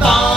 bomb.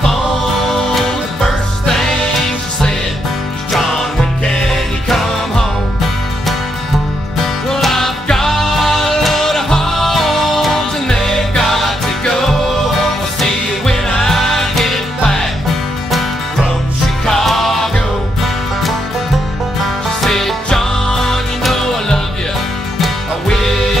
away.